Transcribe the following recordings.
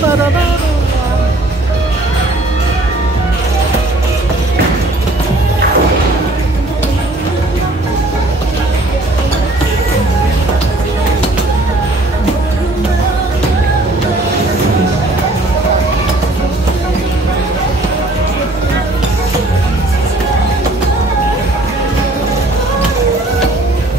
ババババ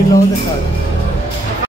Ele lá onde está.